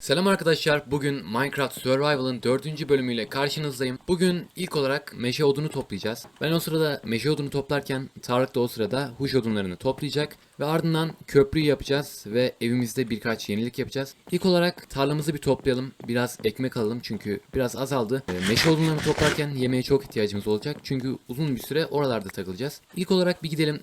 Selam arkadaşlar. Bugün Minecraft Survival'ın 4. bölümüyle karşınızdayım. Bugün ilk olarak meşe odunu toplayacağız. Ben o sırada meşe odunu toplarken Tarık da o sırada huş odunlarını toplayacak. Ve ardından köprüyü yapacağız ve evimizde birkaç yenilik yapacağız. İlk olarak tarlamızı bir toplayalım. Biraz ekmek alalım çünkü biraz azaldı. Ee, Meşe odunlarını toplarken yemeğe çok ihtiyacımız olacak. Çünkü uzun bir süre oralarda takılacağız. İlk olarak bir gidelim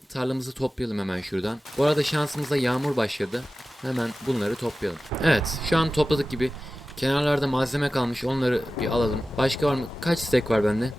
tarlamızı toplayalım hemen şuradan. Bu arada şansımıza yağmur başladı. Hemen bunları toplayalım. Evet şu an topladık gibi. Kenarlarda malzeme kalmış onları bir alalım. Başka var mı? Kaç stek var bende?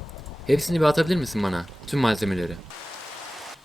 Hepsini bir atabilir misin bana? Tüm malzemeleri.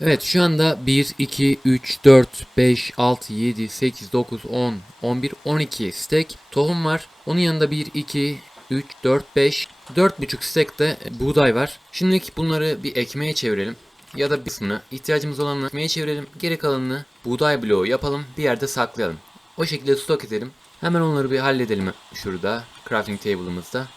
Evet şu anda 1, 2, 3, 4, 5, 6, 7, 8, 9, 10, 11, 12 stek tohum var. Onun yanında 1, 2, 3, 4, 5, 4,5 stek de buğday var. Şimdilik bunları bir ekmeğe çevirelim. Ya da bir kısmını ihtiyacımız olanını ekmeğe çevirelim. Geri kalanını buğday bloğu yapalım. Bir yerde saklayalım. O şekilde stok edelim. Hemen onları bir halledelim şurada. Crafting table'ımızda.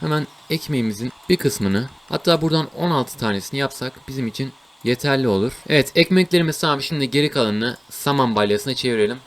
Hemen ekmeğimizin bir kısmını hatta buradan 16 tanesini yapsak bizim için yeterli olur. Evet ekmeklerimiz tamam şimdi geri kalanını saman balyasına çevirelim.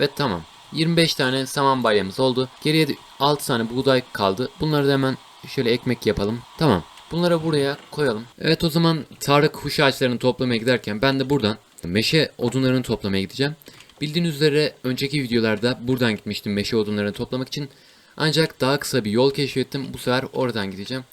Ve tamam. 25 tane saman balyamız oldu. Geriye de 6 tane buğday kaldı. Bunları da hemen şöyle ekmek yapalım. Tamam. Bunları buraya koyalım. Evet o zaman Tarık huş ağaçlarını toplamaya giderken ben de buradan meşe odunlarını toplamaya gideceğim. Bildiğiniz üzere önceki videolarda buradan gitmiştim meşe odunlarını toplamak için. Ancak daha kısa bir yol keşfettim. Bu sefer oradan gideceğim.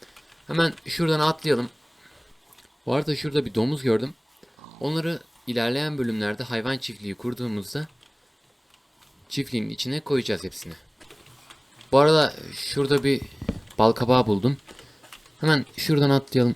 Hemen şuradan atlayalım. Bu arada şurada bir domuz gördüm. Onları ilerleyen bölümlerde hayvan çiftliği kurduğumuzda çiftliğin içine koyacağız hepsini. Bu arada şurada bir bal kabağı buldum. Hemen şuradan atlayalım.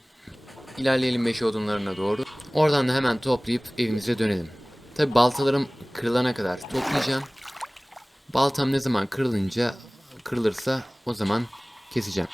İlerleyelim meşe odunlarına doğru. Oradan da hemen toplayıp evimize dönelim. Tabi baltalarım kırılana kadar toplayacağım. Baltam ne zaman kırılınca kırılırsa o zaman keseceğim.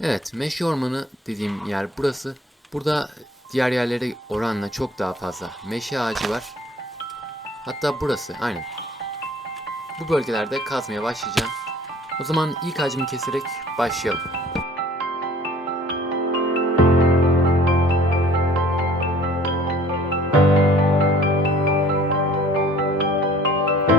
Evet, meşe ormanı dediğim yer burası. Burada diğer yerlere oranla çok daha fazla meşe ağacı var. Hatta burası, aynen. Bu bölgelerde kazmaya başlayacağım. O zaman ilk ağacımı keserek başlayalım.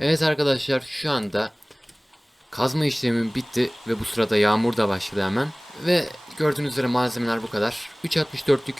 Evet arkadaşlar şu anda kazma işlemim bitti ve bu sırada yağmur da başladı hemen. Ve gördüğünüz üzere malzemeler bu kadar. 3.64'lük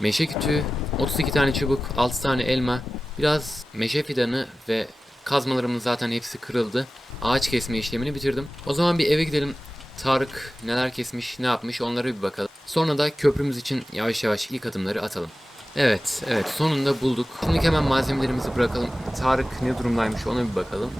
meşe kütüğü, 32 tane çubuk, 6 tane elma, biraz meşe fidanı ve kazmalarımın zaten hepsi kırıldı. Ağaç kesme işlemini bitirdim. O zaman bir eve gidelim. Tarık neler kesmiş, ne yapmış onlara bir bakalım. Sonra da köprümüz için yavaş yavaş ilk adımları atalım. Evet, evet sonunda bulduk. Şimdi hemen malzemelerimizi bırakalım. Tarık ne durumdaymış ona bir bakalım.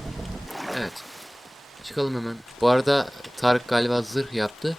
Evet. Çıkalım hemen. Bu arada Tarık galiba zırh yaptı.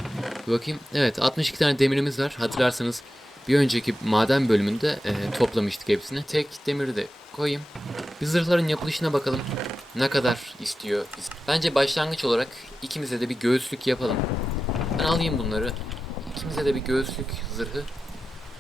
Bir bakayım. Evet 62 tane demirimiz var. Hatırlarsanız bir önceki maden bölümünde e, toplamıştık hepsini. Tek demiri de koyayım. Bir zırhların yapılışına bakalım. Ne kadar istiyor. Bence başlangıç olarak ikimize de bir göğüslük yapalım. Ben alayım bunları. İkimize de bir göğüslük zırhı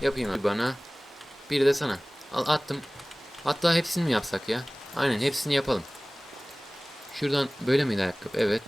yapayım bana. Biri de sana. Al attım. Hatta hepsini mi yapsak ya? Aynen hepsini yapalım. Şuradan böyle miydi ayakkabı? Evet.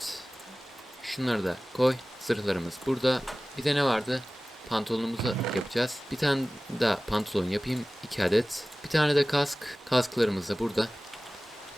Şunları da koy. Zırhlarımız burada. Bir de ne vardı? Pantolonumuzu yapacağız. Bir tane daha pantolon yapayım. 2 adet. Bir tane de kask. Kasklarımız da burada.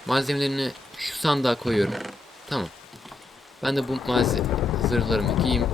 Malzemelerini şu sandığa koyuyorum. Tamam. Ben de bu malzeme zırhlarımı giyeyim.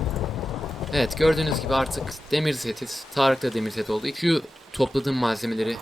Evet gördüğünüz gibi artık demir setiz. Tarık da demir set oldu. Şu topladığım malzemeleri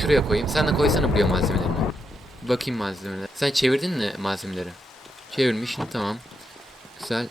şuraya koyayım. Sen de koysana buraya malzemelerini. Bakayım malzemeler. Sen çevirdin mi malzemeleri? Çevirmiş. Tamam. Güzel.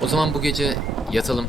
O zaman bu gece yatalım.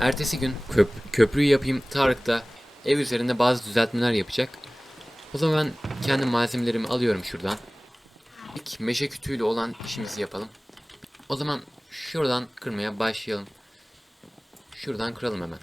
Ertesi gün köp köprüyü yapayım. Tarık da ev üzerinde bazı düzeltmeler yapacak. O zaman ben kendi malzemelerimi alıyorum şuradan. İlk meşe kütüğüyle olan işimizi yapalım. O zaman şuradan kırmaya başlayalım. Şuradan kıralım hemen.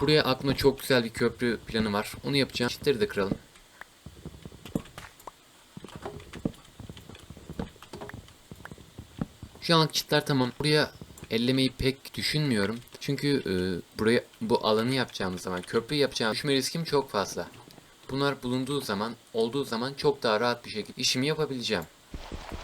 Buraya aklımda çok güzel bir köprü planı var. Onu yapacağım. Çitleri de kıralım. Şu anlık çitler tamam. Buraya ellemeyi pek düşünmüyorum. Çünkü e, buraya bu alanı yapacağımız zaman, köprü yapacağım düşme riskim çok fazla. Bunlar bulunduğu zaman, olduğu zaman çok daha rahat bir şekilde işimi yapabileceğim.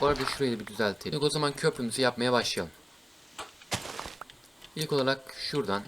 Bu arada şurayı bir düzeltelim. O zaman köprümüzü yapmaya başlayalım. İlk olarak şuradan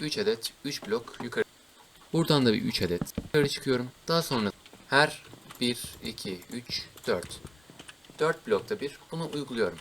3 adet 3 blok yukarı. Buradan da bir 3 adet yukarı çıkıyorum. Daha sonra her 1, 2, 3, 4. 4 blokta bir bunu uyguluyorum.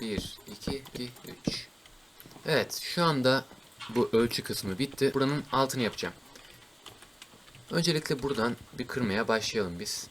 1, 2, 2, 3. Evet şu anda bu ölçü kısmı bitti. Buranın altını yapacağım. Öncelikle buradan bir kırmaya başlayalım biz.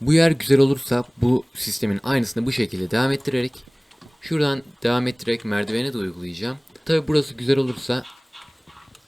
Bu yer güzel olursa bu sistemin aynısını bu şekilde devam ettirerek şuradan devam ettirerek merdivene de uygulayacağım. Tabi burası güzel olursa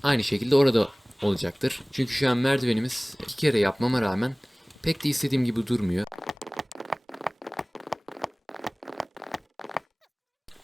aynı şekilde orada olacaktır. Çünkü şu an merdivenimiz iki kere yapmama rağmen pek de istediğim gibi durmuyor.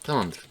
Tamamdır.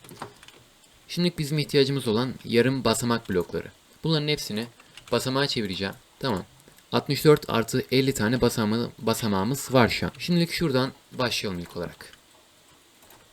Şimdilik bizim ihtiyacımız olan yarım basamak blokları. Bunların hepsini basamağa çevireceğim. Tamam. 64 artı 50 tane basama basamağımız var şu an. Şimdilik şuradan başlayalım ilk olarak.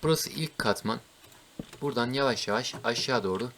Burası ilk katman. Buradan yavaş yavaş aşağı doğru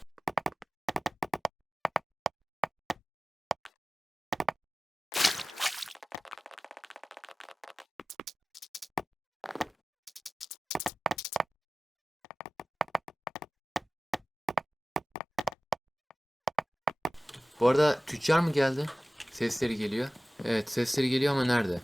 Bu arada tüccar mı geldi? Sesleri geliyor. Evet sesleri geliyor ama nerede?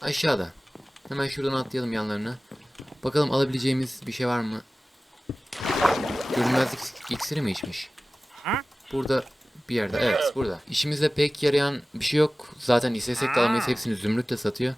Aşağıda. Hemen şuradan atlayalım yanlarına. Bakalım alabileceğimiz bir şey var mı? Görünmezlik iksiri mi içmiş? Burada bir yerde. Evet burada. İşimize pek yarayan bir şey yok. Zaten istesek de alamayız. Hepsini zümrüt de satıyor.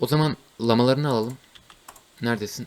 O zaman lamalarını alalım. Neredesin?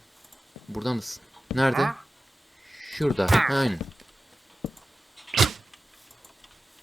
Burada mısın? Nerede? Şurada. Aynen.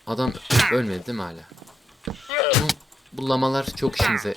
Adam ölmedi değil mi hala? Bu, bu lamalar çok işimize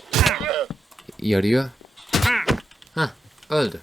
yarıyor. Öldü.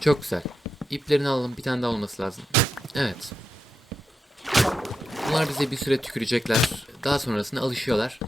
Çok güzel. İplerini alalım. Bir tane daha olması lazım. Evet. Bunlar bize bir süre tükürecekler. Daha sonrasında alışıyorlar.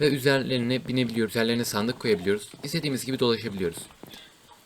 Ve üzerlerine binebiliyoruz. Üzerlerine sandık koyabiliyoruz. İstediğimiz gibi dolaşabiliyoruz.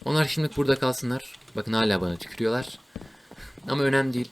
Onlar şimdi burada kalsınlar. Bakın hala bana tükürüyorlar. Ama önemli değil.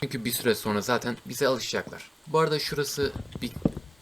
Çünkü bir süre sonra zaten bize alışacaklar. Bu arada şurası bir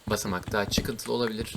basamak daha çıkıntılı olabilir.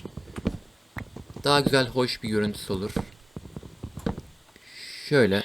Daha güzel, hoş bir görüntüsü olur. Şöyle.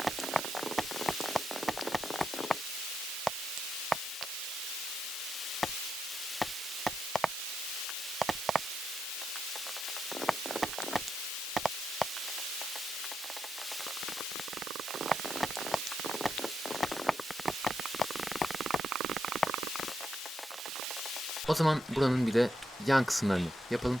O zaman buranın bir de yan kısımlarını yapalım.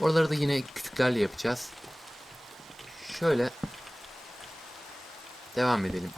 Oraları da yine kütüklerle yapacağız. Şöyle devam edelim.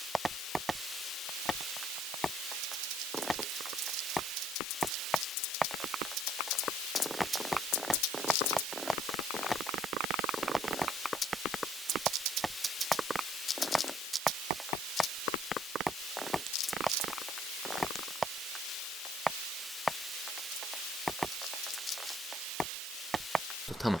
Tamam.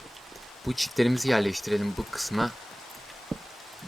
Bu çitlerimizi yerleştirelim bu kısma.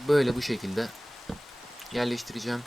Böyle bu şekilde yerleştireceğim.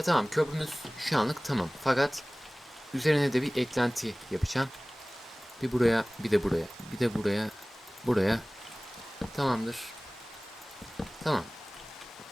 Ve tamam köprümüz şu anlık tamam. Fakat üzerine de bir eklenti yapacağım. Bir buraya bir de buraya. Bir de buraya. Buraya. Tamamdır. Tamam.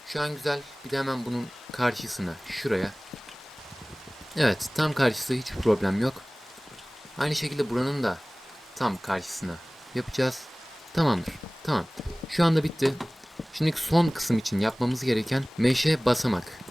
Şu an güzel. Bir de hemen bunun karşısına. Şuraya. Evet. Tam karşısı hiç problem yok. Aynı şekilde buranın da tam karşısına yapacağız. Tamamdır. Tamam. Şu anda bitti. Şimdi son kısım için yapmamız gereken meşe basamak.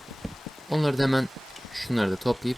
Onları da hemen şunları da toplayıp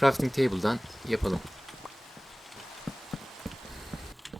crafting table'dan yapalım.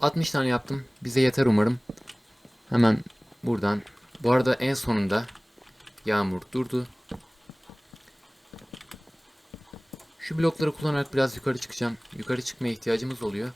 60 tane yaptım. Bize yeter umarım. Hemen buradan. Bu arada en sonunda yağmur durdu. Şu blokları kullanarak biraz yukarı çıkacağım. Yukarı çıkmaya ihtiyacımız oluyor.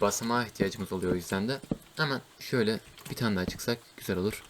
Basamağa ihtiyacımız oluyor o yüzden de. Hemen şöyle bir tane daha çıksak güzel olur.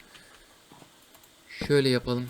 Şöyle yapalım.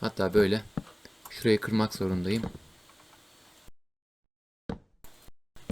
Hatta böyle. Şurayı kırmak zorundayım.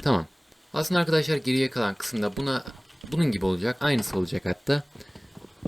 Tamam. Aslında arkadaşlar geriye kalan kısımda buna bunun gibi olacak. Aynısı olacak hatta.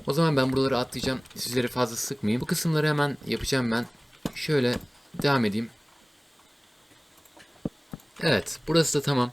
O zaman ben buraları atlayacağım. Sizleri fazla sıkmayayım. Bu kısımları hemen yapacağım ben. Şöyle devam edeyim. Evet. Burası da tamam.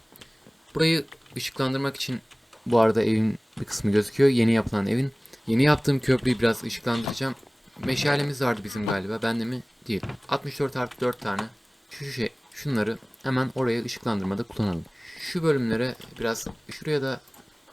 Burayı ışıklandırmak için bu arada evin bir kısmı gözüküyor. Yeni yapılan evin. Yeni yaptığım köprüyü biraz ışıklandıracağım. Meşalemiz vardı bizim galiba. Bende mi? Değil. 64 artı 4 tane. Şu şey, şunları hemen oraya ışıklandırmada kullanalım. Şu bölümlere biraz şuraya da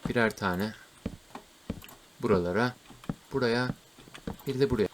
birer tane. Buralara. Buraya. Bir de buraya.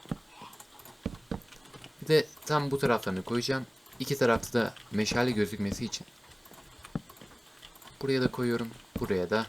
Bir de tam bu taraflarını koyacağım. İki tarafta da meşale gözükmesi için. Buraya da koyuyorum. Buraya da.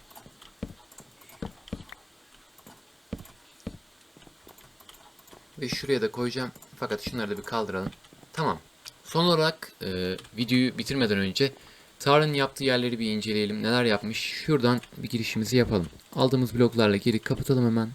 Ve şuraya da koyacağım. Fakat şunları da bir kaldıralım. Tamam. Son olarak e, videoyu bitirmeden önce Tarık'ın yaptığı yerleri bir inceleyelim. Neler yapmış? Şuradan bir girişimizi yapalım. Aldığımız bloklarla geri kapatalım hemen.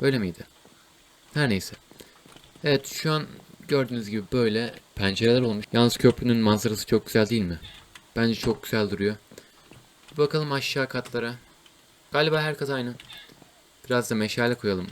Böyle miydi? Her neyse. Evet şu an gördüğünüz gibi böyle pencereler olmuş. Yalnız köprünün manzarası çok güzel değil mi? Bence çok güzel duruyor. Bir bakalım aşağı katlara. Galiba her kat aynı. Biraz da meşale koyalım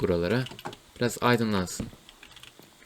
buralara. Biraz aydınlansın.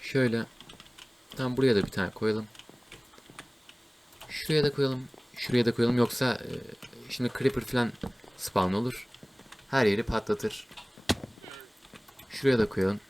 Şöyle. Tam buraya da bir tane koyalım. Şuraya da koyalım. Şuraya da koyalım. Yoksa e, şimdi creeper falan spawn olur. Her yeri patlatır. Şuraya da koyalım.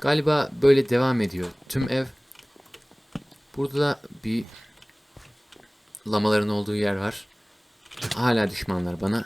Galiba böyle devam ediyor. Tüm ev. Burada da bir lamaların olduğu yer var. Hala düşmanlar bana.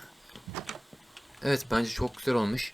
Evet bence çok güzel olmuş.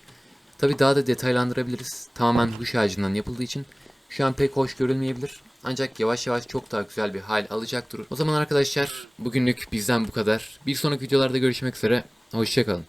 Tabi daha da detaylandırabiliriz. Tamamen huş ağacından yapıldığı için şu an pek hoş görülmeyebilir. Ancak yavaş yavaş çok daha güzel bir hal alacaktır. O zaman arkadaşlar bugünlük bizden bu kadar. Bir sonraki videolarda görüşmek üzere. Hoşçakalın.